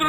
You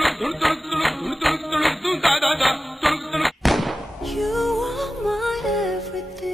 are my everything.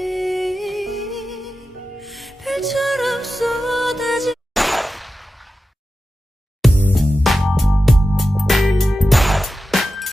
별처럼 쏟